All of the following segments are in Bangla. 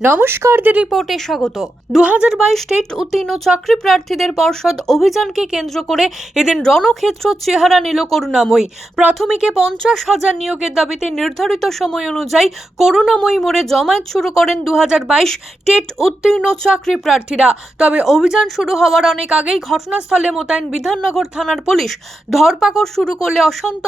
নমস্কার দি রিপোর্টে স্বাগত। দু হাজার বাইশ স্টেট উত্তীর্ণ চাকরি প্রার্থীদের পর্ষদ অভিযানকে কেন্দ্র করে এদিন রণক্ষেত্র চেহারা নিল করুণাময়ী। প্রাথমিকে পঞ্চাশ হাজার নিয়োগের দাবিতে নির্ধারিত সময় অনুযায়ী করুণাময়ী মোড়ে জমায়েত শুরু করেন দু হাজার বাইশ টেট উত্তীর্ণ চাকরি প্রার্থীরা। তবে অভিযান শুরু হওয়ার অনেক আগেই ঘটনাস্থলে মোতায়েন বিধাননগর থানার পুলিশ ধরপাকড় শুরু করলে অশান্ত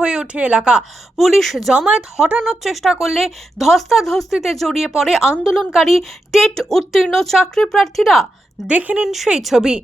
হয়ে ওঠে এলাকা। পুলিশ জমায়েত হটানোর চেষ্টা করলে ধস্তাধস্তিতে জড়িয়ে পড়ে আন্দোলনকারী টেট উত্তীর্ণ চাকরি প্রার্থীরা দেখে নিন সেই ছবি।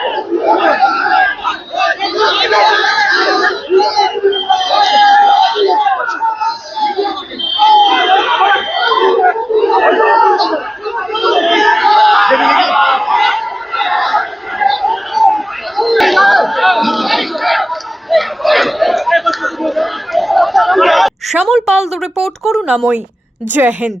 শ্যামল পাল রিপোর্ট করুণাময়ী। জয় হিন্দ।